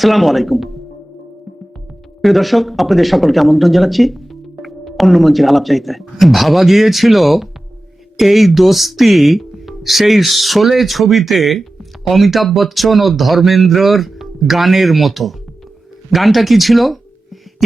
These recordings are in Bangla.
আসসালামু আলাইকুম। প্রিয় দর্শক, আপনাদের সকলকে আমন্ত্রণ জানাচ্ছি অন্য মঞ্চের আলাপ চাইতে ভাবা গিয়েছিল এই দোস্তি সেই শোলে ছবিতে অমিতাভ বচ্চন ও ধর্মেন্দ্রর গানের মতো। গানটা কি ছিল?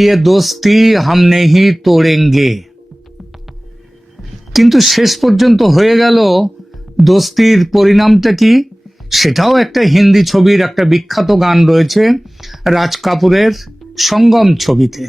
ইয়ে দোস্তি হাম নেহি তোড়েঙ্গে। কিন্তু শেষ পর্যন্ত হয়ে গেল দোস্তির পরিণামটা কি? সেটাও একটা হিন্দি ছবির একটা বিখ্যাত গান রয়েছে রাজ কাপুরের সঙ্গম ছবিতে।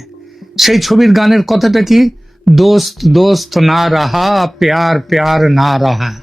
সেই ছবির গানের কথাটা কি? দোস্ত দোস্ত, না রাহা, প্যার প্যার, না রাহা।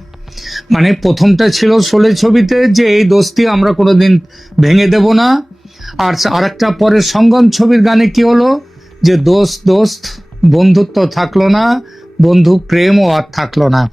মানে প্রথমটা ছিল শোলে ছবিতে যে এই দোস্তি আমরা কোনোদিন ভেঙে দেব না। আর আরেকটা পরে সঙ্গম ছবির গানে কি হলো? যে দোস্ত দোস্ত, বন্ধুত্ব থাকল না বন্ধু, প্রেমও আর থাকল না।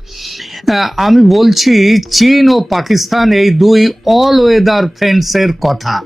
আমি বলছি, চীন ও পাকিস্তান এই দুই অল ওয়েদার ফ্রেন্ডসের কথা।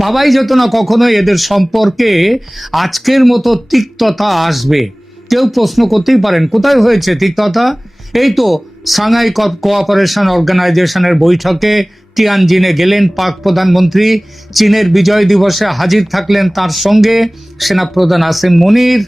ভাবাই যেত না কখনো এদের সম্পর্কে, আজকের মতো তিক্ততা আসবে। কেউ প্রশ্ন করতেই পারেন, কোথায় হয়েছে তিক্ততা? এই তো, সাংহাই কোঅপারেশন অর্গানাইজেশনের বৈঠকে টিয়ানজিনে গেলেন পাক প্রধানমন্ত্রী। চীনের বিজয় দিবসে হাজির থাকলেন তার সঙ্গে সেনাপ্রধান আসিম মনির,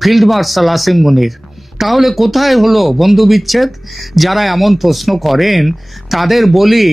ফিল্ড মার্শাল আসিম মুনির। তাহলে কোথায় হলো বন্ধু বিচ্ছেদ? যারা এমন প্রশ্ন করেন, তাদের বলি,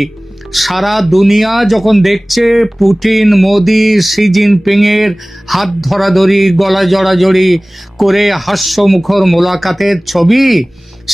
সারা দুনিয়া যখন দেখছে পুটিন, মোদি, শি জিনপিং এর হাত ধরাধরি, গলা জড়াজড়ি করে হাস্যমুখর মোলাকাতের ছবি,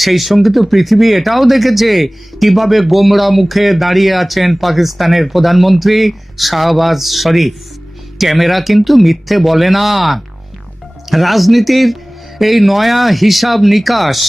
সেই সঙ্গে তো পৃথিবী এটাও দেখেছে কীভাবে গোমরা মুখে দাঁড়িয়ে আছেন পাকিস্তানের প্রধানমন্ত্রী শাহবাজ শরীফ। ক্যামেরা কিন্তু মিথ্যে বলে না। রাজনীতির এই নয়া হিসাব নিকাশ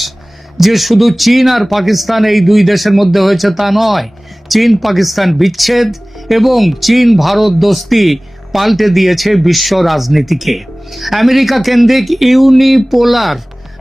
যে শুধু চীন আর পাকিস্তান এই দুই দেশের মধ্যে হয়েছে তা নয়, চীন, পাকিস্তান বিচ্ছেদ এবং চীন, ভারত দোস্তি পাল্টে দিয়েছে বিশ্ব রাজনীতিকে। আমেরিকা কেন্দ্রিক ইউনিপোলার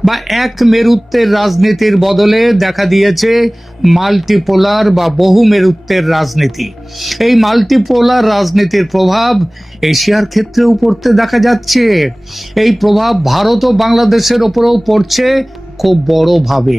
বা এক মেরুত্বের রাজনীতির বদলে দেখা দিয়েছে মাল্টিপোলার বা বহু মেরুত্বের রাজনীতি। এই মাল্টিপোলার রাজনীতির প্রভাব এশিয়ার ক্ষেত্রেও পড়তে দেখা যাচ্ছে। এই প্রভাব ভারত ও বাংলাদেশের ওপরেও পড়ছে খুব বড়ভাবে।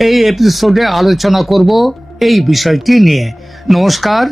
এই এপিসোডে আলোচনা করব এই বিষয়টি নিয়ে। নমস্কার,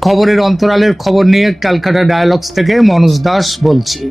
খবরের অন্তরালের খবর নিয়ে ক্যালকাটা ডায়ালগস থেকে মনোজ দাস বলছি।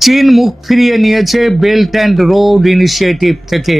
চীন মুখ ফিরিয়ে নিয়েছে বেল্ট অ্যান্ড রোড ইনিশিয়েটিভ থেকে।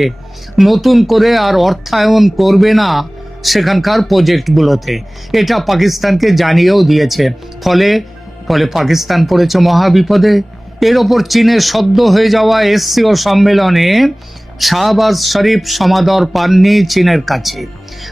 নতুন করে আর অর্থায়ন করবে না সেখানকার প্রজেক্টগুলোতে। এটা পাকিস্তানকে জানিয়েও দিয়েছে। ফলে ফলে পাকিস্তান পড়েছে মহাবিপদে। এর ওপর চীনের সদ্য হয়ে যাওয়া এসসিও সম্মেলনে শাহবাজ শরীফ সমাদর পাননি চীনের কাছে।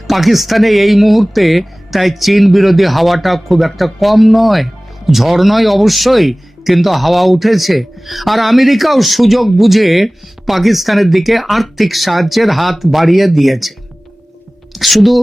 পাকিস্তানে এই মুহূর্তে তাই চীন বিরোধী হাওয়াটা খুব একটা কম নয়। ঝড় নয় অবশ্যই কিন্তু হাওয়া উঠেছে। আর আমেরিকাও সুযোগ বুঝে পাকিস্তানের দিকে আর্থিক সাহায্যের হাত বাড়িয়ে দিয়েছে। শুধু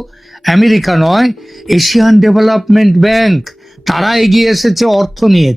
আমেরিকা নয়, এশিয়ান ডেভেলপমেন্ট ব্যাংক, তারা এগিয়ে এসেছে অর্থ নিয়ে।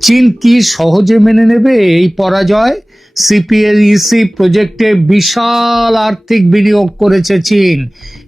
চীন কি সহজে মেনে নেবে এই পরাজয়? সিপিএলইসি প্রজেক্টে বিশাল আর্থিক বিনিয়োগ করেছে চীন।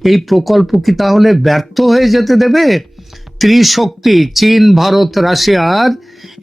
এই প্রকল্প কি তাহলে ব্যর্থ হয়ে যেতে দেবে? ত্রিশক্তি, চীন, ভারত রাশিয়ার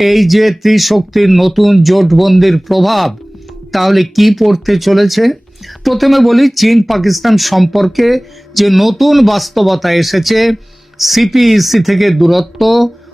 এই যে ত্রিশক্তির নতুন জোটবন্দির প্রভাব, তাহলে কি পড়তে চলেছে? প্রথমে বলি, চীন, পাকিস্তান সম্পর্কে যে নতুন বাস্তবতা এসেছে, সিপিইসি থেকে দূরত্ব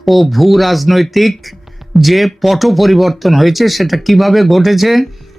ও ভূ রাজনৈতিক যে পট পরিবর্তন হয়েছে, সেটা কীভাবে ঘটেছে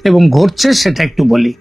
এবং ঘটছে, সেটা একটু বলি।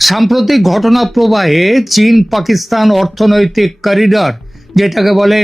সাম্প্রতিক ঘটনা প্রবাহে চীন পাকিস্তান অর্থনৈতিক করিডর যেটাকে বলে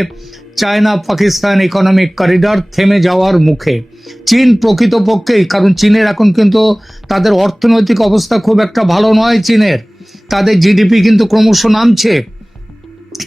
চায়না পাকিস্তান ইকোনমিক করিডর থেমে যাওয়ার মুখে। চীন প্রকৃতপক্ষেই, কারণ চীনের এখন কিন্তু তাদের অর্থনৈতিক অবস্থা খুব একটা ভালো নয় চীনের। তাদের জিডিপি কিন্তু ক্রমশ নামছে।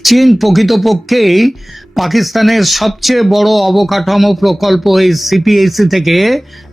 চীন প্রকৃতপক্ষেই পাকিস্তানের সবচেয়ে বড় অবকাঠামো প্রকল্প এই সিপিএসি থেকে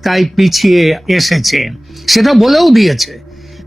তাই পিছিয়ে এসেছে। সেটা বলেও দিয়েছে।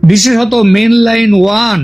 বিশেষত মেন লাইন ওয়ান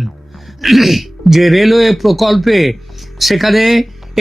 যে রেলওয়ে প্রকল্পে সেখানে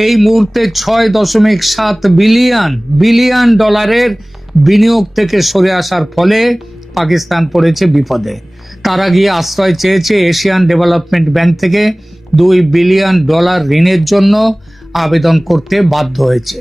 এই মুহূর্তে ছয় দশমিক সাত বিলিয়ন বিলিয়ন ডলারের বিনিয়োগ থেকে সরে আসার ফলে পাকিস্তান পড়েছে বিপদে। তারা গিয়ে আশ্রয় চেয়েছে এশিয়ান ডেভেলপমেন্ট ব্যাংক থেকে দুই বিলিয়ন ডলার ঋণের জন্য আবেদন করতে বাধ্য হয়েছে।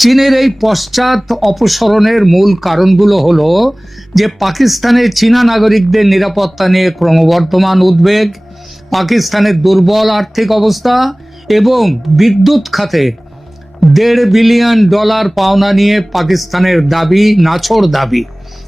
চীনের এই পশ্চাৎ অপসরণের মূল কারণগুলো হলো যে পাকিস্তানের চীনা নাগরিকদের নিরাপত্তা নিয়ে ক্রমবর্ধমান উদ্বেগ, পাকিস্তানের দুর্বল আর্থিক অবস্থা এবং বিদ্যুৎ খাতে দেড় বিলিয়ন ডলার পাওনা নিয়ে পাকিস্তানের দাবি নাছর দাবি।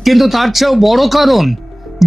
কিন্তু তার চেয়েও বড় কারণ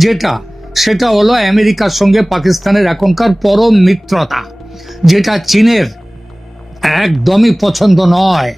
যেটা, সেটা হলো আমেরিকার সঙ্গে পাকিস্তানের এখনকার পরম মিত্রতা, যেটা চীনের একদমই পছন্দ নয়।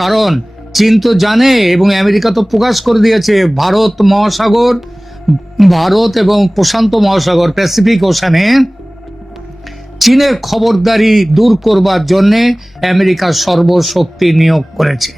কারণ চীন তো জানে এবং আমেরিকা তো প্রকাশ করে দিয়েছে, ভারত মহাসাগর, ভারত এবং প্রশান্ত মহাসাগর, প্যাসিফিক ওশানে চীনের খবরদারি দূর করবার জন্যে আমেরিকা সর্বশক্তি নিয়োগ করেছে।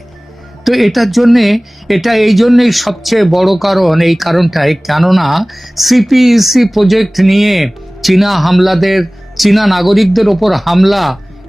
তো এটার জন্যে, এটা এই জন্যেই সবচেয়ে বড় কারণ, এই কারণটাই কেননা, সিপিইসি প্রজেক্ট নিয়ে চীনা হামলাদের, চীনা নাগরিকদের ওপর হামলা,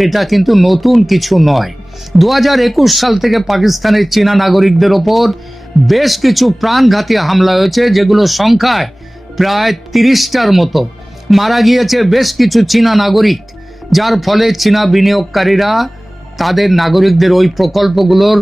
এটা কিন্তু নতুন কিছু নয়। দু একুশ সাল থেকে পাকিস্তানের চীনা নাগরিকদের ওপর বেশ কিছু প্রাণঘাতী হামলা হয়েছে যেগুলো সংখ্যায় প্রায় তিরিশটার মতো। মারা গিয়েছে বেশ কিছু চীনা নাগরিক। যার ফলে চীনা বিনিয়োগকারীরা তাদের নাগরিকদের ওই প্রকল্পগুলোর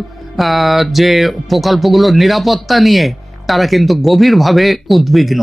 যে প্রকল্পগুলোর নিরাপত্তা নিয়ে তারা কিন্তু গভীরভাবে উদ্বিগ্ন।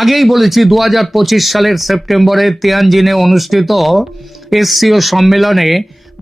আগেই বলেছি দু হাজার পঁচিশ সালের সেপ্টেম্বরে তিয়ানজিনে অনুষ্ঠিত এসসিও সম্মেলনে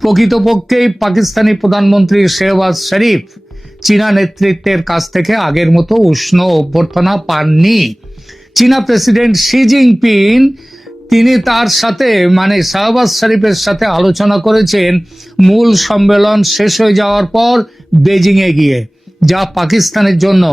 প্রকৃতপক্ষেই পাকিস্তানি প্রধানমন্ত্রী শেহবাজ শরীফ চীনা নেতৃত্বের কাছ থেকে আগের মতো উষ্ণ অভ্যর্থনা পাননি। চীনা প্রেসিডেন্ট শি জিনপিং, তিনি তার সাথে মানে শাহবাজ শরীফের সাথে আলোচনা করেছেন। মূল সম্মেলন শেষ হয়ে যাওয়ার পর বেজিং এ গিয়ে, যা পাকিস্তানের জন্য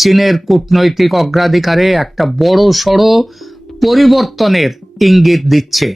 চীনের কূটনৈতিক অগ্রাধিকারে একটা বড় সড় পরিবর্তনের ইঙ্গিত দিচ্ছে।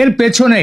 এর পেছনে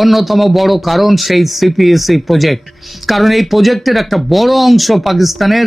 অন্যতম বড় কারণ সেই সিপিএসি প্রজেক্ট। কারণ এই প্রজেক্টের একটা বড় অংশ পাকিস্তানের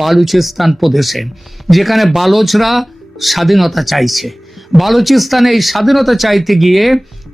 বালুচিস্তান প্রদেশে, যেখানে বালোচরা স্বাধীনতা চাইছে। বালুচিস্তানে এই স্বাধীনতা চাইতে গিয়ে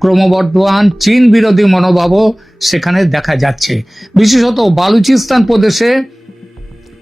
ক্রমবর্ধমান চীন বিরোধী মনোভাবও সেখানে দেখা যাচ্ছে। বিশেষত বালুচিস্তান প্রদেশে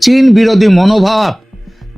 চীন বিরোধী মনোভাব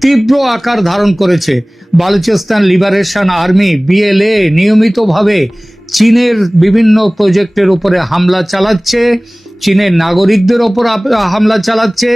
তীব্র আকার ধারণ করেছে। বালুচিস্তান লিবারেশন আর্মি, বিএলএ নিয়মিতভাবে চীনের বিভিন্ন প্রজেক্টের উপরে হামলা চালাচ্ছে। চীনের নাগরিকদের ওপর হামলা চালাচ্ছে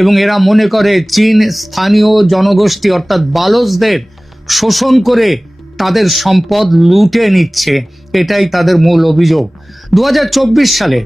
এবং এরা মনে করে চীন স্থানীয় জনগোষ্ঠী অর্থাৎ বালসদের শোষণ করে তাদের সম্পদ লুটে নিচ্ছে। এটাই তাদের মূল অভিযোগ। দু হাজার চব্বিশ সালে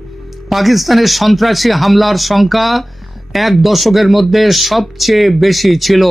পাকিস্তানের সন্ত্রাসী হামলার সংখ্যা এক দশকের মধ্যে সবচেয়ে বেশি ছিল,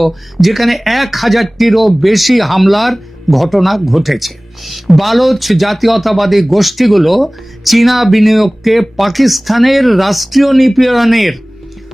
যেখানে এক হাজারটিরও বেশি হামলার ঘটনা ঘটেছে। বালোচ জাতীয়তাবাদী গোষ্ঠীগুলো চীনা বিনিয়োগকে পাকিস্তানের রাষ্ট্রীয় নিপীড়নের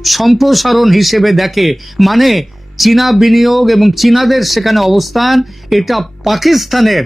সম্প্রসারণ হিসেবে দেখে। মানে চীনা বিনিয়োগ এবং চীনাদের সেখানে অবস্থান, এটা পাকিস্তানের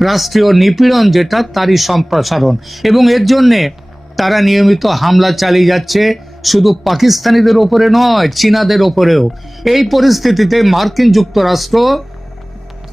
রাষ্ট্রীয় নিপীড়ন যেটা, তারই সম্প্রসারণ। এবং এর জন্যে তারা নিয়মিত হামলা চালিয়ে যাচ্ছে, শুধু পাকিস্তানিদের ওপরে নয়, চীনাদের ওপরেও। এই পরিস্থিতিতে মার্কিন যুক্তরাষ্ট্র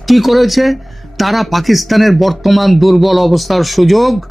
কি করেছে? তারা পাকিস্তানের বর্তমান দুর্বল অবস্থার সুযোগ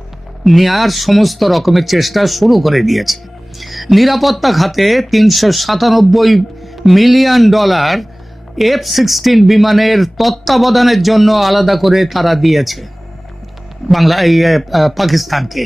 নেয়ার সমস্ত রকমের চেষ্টা শুরু করে দিয়েছে। নিরাপত্তা খাতে তিনশো সাতানব্বই মিলিয়ন ডলার এফ সিক্সটিন বিমানের তত্ত্বাবধানের জন্য আলাদা করে তারা দিয়েছে। বাংলা, এই পাকিস্তানকে।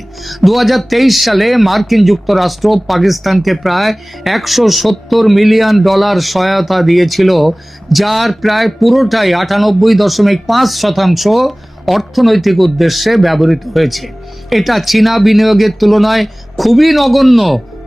দুহাজার তেইশ সালে মার্কিন যুক্তরাষ্ট্র পাকিস্তানকে প্রায় একশো সত্তর মিলিয়ন ডলার সহায়তা দিয়েছিল, যার প্রায় পুরোটাই আটানব্বই দশমিক পাঁচ শতাংশ অর্থনৈতিক উদ্দেশ্যে ব্যবহৃত হয়েছে। এটা চীনা বিনিয়োগের তুলনায় খুবই নগণ্য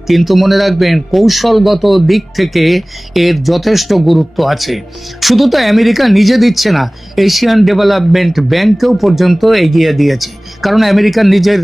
কিন্তু মনে রাখবেন, কৌশলগত দিক থেকে এর যথেষ্ট গুরুত্ব আছে। শুধু তো আমেরিকা নিজে দিচ্ছে না, এশিয়ান ডেভেলপমেন্ট ব্যাংকেও পর্যন্ত এগিয়ে দিয়েছে। কারণ আমেরিকার নিজের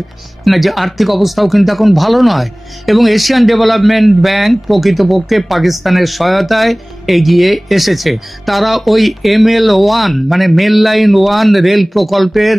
যে আর্থিক অবস্থাও কিন্তু এখন ভালো নয়। এবং এশিয়ান ডেভেলপমেন্ট ব্যাংক প্রকৃতপক্ষে পাকিস্তানের সহায়তায় এগিয়ে এসেছে। তারা ওই এম এল ওয়ান মানে মেল লাইন ওয়ান রেল প্রকল্পের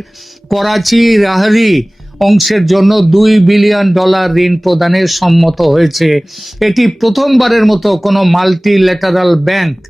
করাচি রাহরি অংশের জন্য দুই বিলিয়ন ডলার ঋণ প্রদানে সম্মত হয়েছে। এটি প্রথমবারের মতো কোনো মাল্টিল্যাটারাল ব্যাংক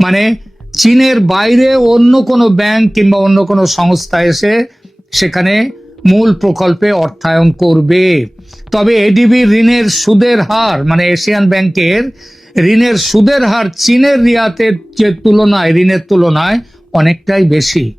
মানে চীনের বাইরে অন্য কোনো ব্যাংক কিংবা অন্য কোনো সংস্থা এসে সেখানে মূল প্রকল্পে অর্থায়ন করবে। তবে এডিবি ঋণের সুদের হার মানে এশিয়ান ব্যাংকের ঋণের সুদের হার চীনের রিয়াতের যে তুলনায়, ঋণের তুলনায় অনেকটাই বেশি।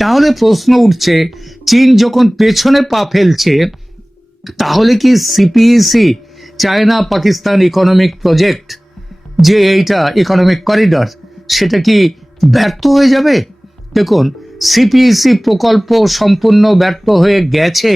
তাহলে প্রশ্ন উঠছে, চীন যখন পেছনে পা ফেলছে, তাহলে কি CPEC China Pakistan economic project যে এইটা ইকোনমিক করিডর সেটা কি ব্যর্থ হয়ে যাবে? দেখুন সিপিইসি প্রকল্প সম্পূর্ণ ব্যর্থ হয়ে গেছে,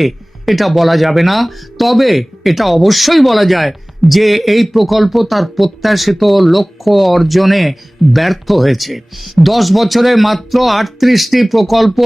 এটা বলা যাবে না, তবে এটা অবশ্যই বলা যায় যে এই প্রকল্প তার প্রত্যাশিত লক্ষ্য অর্জনে ব্যর্থ হয়েছে। দশ বছরে মাত্র আটত্রিশটি প্রকল্প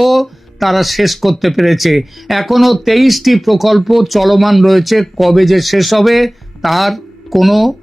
তারা শেষ করতে পেরেছে। এখনও তেইশটি প্রকল্প চলমান রয়েছে। কবে যে শেষ হবে তার কোনো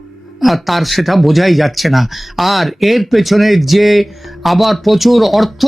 তার সেটা বোঝাই যাচ্ছে না। আর এর পেছনে যে আবার প্রচুর অর্থ,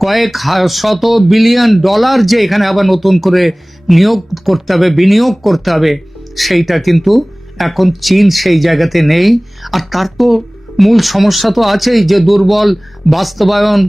কয়েক শত বিলিয়ন ডলার যে এখানে আবার নতুন করে নিয়োগ করতে হবে, বিনিয়োগ করতে হবে, সেইটা কিন্তু এখন চীন সেই জায়গাতে নেই। আর তার তো মূল সমস্যা তো আছেই যে দুর্বল বাস্তবায়ন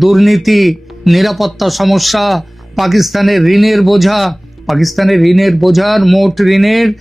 দুর্নীতি, নিরাপত্তা সমস্যা, পাকিস্তানের ঋণের বোঝা, পাকিস্তানের ঋণের বোঝার মোট ঋণের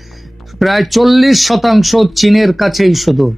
প্রায় চল্লিশ শতাংশ চীনের কাছেই শুধু।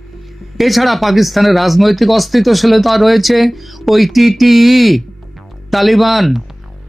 এছাড়া পাকিস্তানের রাজনৈতিক অস্তিত্বশীলতা রয়েছে। ওই টিটিই, তালিবান,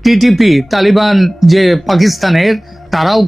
টিটিপি, তালিবান যে পাকিস্তানের তারাও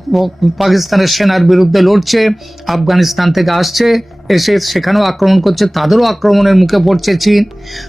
পাকিস্তানের সেনার বিরুদ্ধে লড়ছে, আফগানিস্তান থেকে আসছে, এসে সেখানেও আক্রমণ করছে, তাদেরও আক্রমণের মুখে পড়ছে চীন।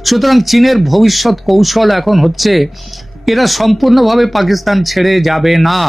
সুতরাং চীনের ভবিষ্যৎ কৌশল এখন হচ্ছে, এরা সম্পূর্ণভাবে পাকিস্তান ছেড়ে যাবে না।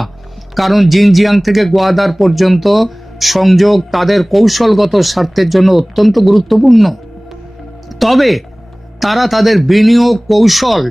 কারণ জিনজিয়াং থেকে গোয়াদার পর্যন্ত সংযোগ তাদের কৌশলগত স্বার্থের জন্য অত্যন্ত গুরুত্বপূর্ণ। তবে তারা তাদের বিনিয়োগ কৌশল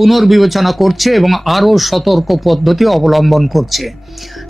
পুনর্বিবেচনা করছে এবং আরও সতর্ক পদ্ধতি অবলম্বন করছে।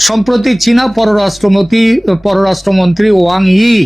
সম্প্রতি চীনা পররাষ্ট্রমন্ত্রী পররাষ্ট্রমন্ত্রী ওয়াং ই,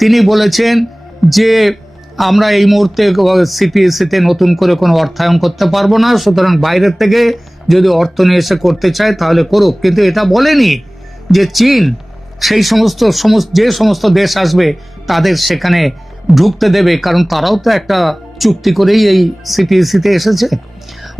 তিনি বলেছেন যে আমরা এই মুহূর্তে সিপিএসসিতে নতুন করে কোনো অর্থায়ন করতে পারব না, সুতরাং বাইরের থেকে যদি অর্থ নিয়ে এসে করতে চায় তাহলে করুক। কিন্তু এটা বলেনি যে চীন সেই সমস্ত সমস্ত, যে সমস্ত দেশ আসবে তাদের সেখানে ঢুকতে দেবে, কারণ তারাও তো একটা চুক্তি করেই এই সিপিএসসিতে এসেছে।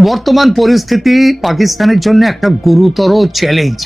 বর্তমান পরিস্থিতি পাকিস্তানের জন্য একটা গুরুতর চ্যালেঞ্জ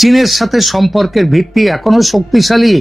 চীনের সাথে সম্পর্কের ভিত্তি এখনও শক্তিশালী।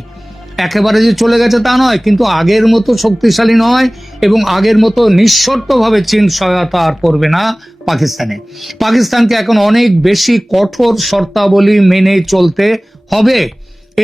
একেবারে যে চলে গেছে তা নয়, কিন্তু আগের মতো শক্তিশালী নয় এবং আগের মতো নিঃশর্তভাবে চীন সহায়তা আর করবে না পাকিস্তানে। পাকিস্তানকে এখন অনেক বেশি কঠোর শর্তাবলী মেনে চলতে হবে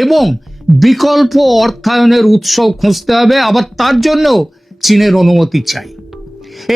এবং বিকল্প অর্থায়নের উৎস খুঁজতে হবে। আবার তার জন্য চীনের অনুমতি চাই।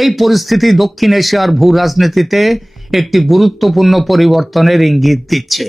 এই পরিস্থিতি দক্ষিণ এশিয়ার ভূ রাজনীতিতে একটি গুরুত্বপূর্ণ পরিবর্তনের ইঙ্গিত দিচ্ছে,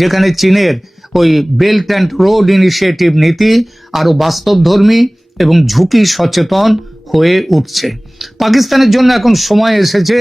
যেখানে চীনের ওই বেল্ট অ্যান্ড রোড ইনিশিয়েটিভ নীতি আরও বাস্তবধর্মী এবং ঝুঁকি সচেতন হয়ে উঠছে। পাকিস্তানের জন্য এখন সময় এসেছে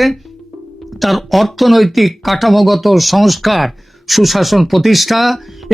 তার অর্থনৈতিক কাঠামোগত সংস্কার, সুশাসন প্রতিষ্ঠা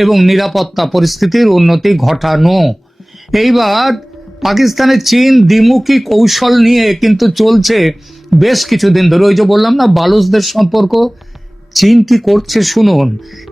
এবং নিরাপত্তা পরিস্থিতির উন্নতি ঘটানো। এইবার পাকিস্তানের চীন দ্বিমুখী কৌশল নিয়ে কিন্তু চলছে বেশ কিছুদিন ধরে। ওই যে বললাম না, বালুচদের সম্পর্ক, চীন কি করছে শুনুন।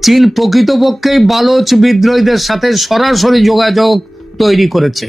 চীন প্রকৃতপক্ষেই বালোচ বিদ্রোহীদের সাথে সরাসরি যোগাযোগ তৈরি করেছে।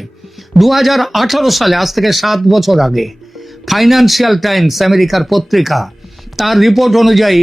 দুহাজার আঠারো সালে, আজ থেকে সাত বছর আগে, ফাইন্যান্সিয়াল টাইমস, আমেরিকার পত্রিকা, তার রিপোর্ট অনুযায়ী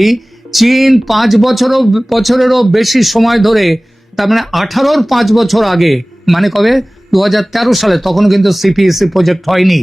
চীন পাঁচ বছরও, বছরেরও বেশি সময় ধরে, তার মানে আঠারোর পাঁচ বছর আগে মানে কবে? দু হাজার তেরো সালে তখন কিন্তু সিপিএসসি প্রজেক্ট হয়নি।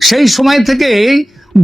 সেই সময় থেকেই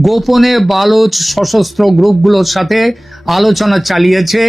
গোপনে বালোচ সশস্ত্র গ্রুপগুলোর সাথে আলোচনা চালিয়েছে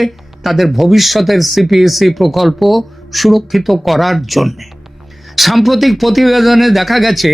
তাদের ভবিষ্যতের সিপিএসসি প্রকল্প সুরক্ষিত করার জন্য। সাম্প্রতিক প্রতিবেদনে দেখা গেছে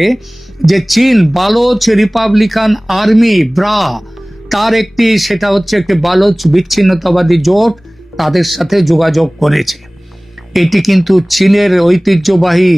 যে চীন বালোচ রিপাবলিকান আর্মি ব্রা, তার একটি, সেটা হচ্ছে একটি বালোচ বিচ্ছিন্নতাবাদী জোট, তাদের সাথে যোগাযোগ করেছে। এটি কিন্তু চীনের ঐতিহ্যবাহী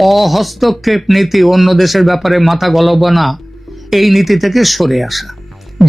অহস্তক্ষেপ নীতি অন্য দেশের ব্যাপারে মাথা গলাবো না। এই নীতি থেকে সরে আসা,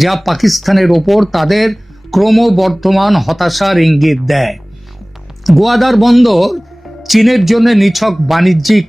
যা পাকিস্তানের ওপর তাদের ক্রমবর্ধমান হতাশার ইঙ্গিত দেয়। গোয়াদার বন্দর চীনের জন্য নিছক বাণিজ্যিক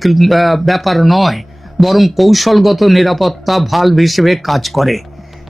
ব্যাপার নয়, বরং কৌশলগত নিরাপত্তা ভাল্ব হিসেবে কাজ করে।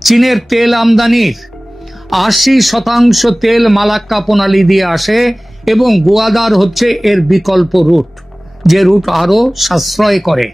চীনের তেল আমদানির আশি শতাংশ তেল মালাক্কা প্রণালী দিয়ে আসে এবং গোয়াদার হচ্ছে এর বিকল্প রুট। যে রুট আরও সাশ্রয় করে।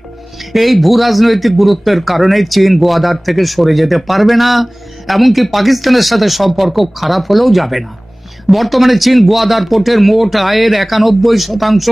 এই ভূ রাজনৈতিক গুরুত্বের কারণে চীন গোয়াদার থেকে সরে যেতে পারবে না, এমনকি পাকিস্তানের সাথে সম্পর্ক খারাপ হলেও যাবে না। বর্তমানে চীন গোয়াদার পোর্টের মোট আয়ের একানব্বই শতাংশ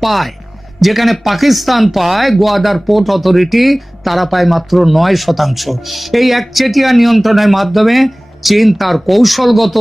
পায়। যেখানে পাকিস্তান পায়, গোয়াদার পোর্ট অথরিটি তারা পায় মাত্র নয় শতাংশ। এই একচেটিয়া নিয়ন্ত্রণের মাধ্যমে চীন তার কৌশলগত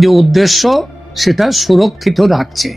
যে উদ্দেশ্য, সেটা সুরক্ষিত রাখছে।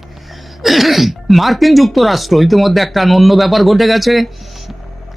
মার্কিন যুক্তরাষ্ট্র, ইতিমধ্যে একটা অন্য ব্যাপার ঘটে গেছে।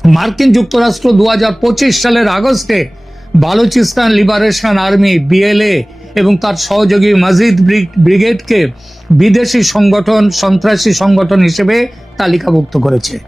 মার্কিন যুক্তরাষ্ট্র দু হাজার পঁচিশ সালের আগস্টে বালুচিস্তান লিবারেশন আর্মি, বিএলএ এবং তার সহযোগী মাজিদ ব্রিগ- ব্রিগেডকে বিদেশি সংগঠন, সন্ত্রাসী সংগঠন হিসেবে তালিকাভুক্ত করেছে।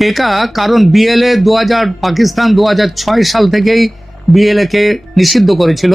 একা কারণ বিএলএ দু হাজার পাকিস্তান দু হাজার ছয় সাল থেকেই বিএলএ কে নিষিদ্ধ করেছিল।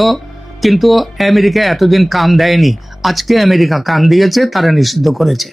কিন্তু আমেরিকা এতদিন কান দেয়নি। আজকে আমেরিকা কান দিয়েছে, তারা নিষিদ্ধ করেছে।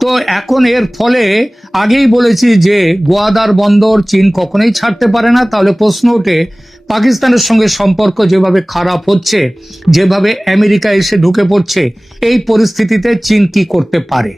তো এখন এর ফলে আগেই বলেছি যে গোয়াদার বন্দর চীন কখনোই ছাড়তে পারে না। তাহলে প্রশ্ন ওঠে, পাকিস্তানের সঙ্গে সম্পর্ক যেভাবে খারাপ হচ্ছে, যেভাবে আমেরিকা এসে ঢুকে পড়ছে, এই পরিস্থিতিতে চীন কি করতে পারে?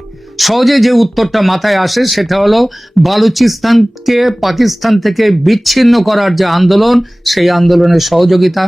সহজে যে উত্তরটা মাথায় আসে সেটা হলো, বালুচিস্তানকে পাকিস্তান থেকে বিচ্ছিন্ন করার যে আন্দোলন, সেই আন্দোলনের সহযোগিতা।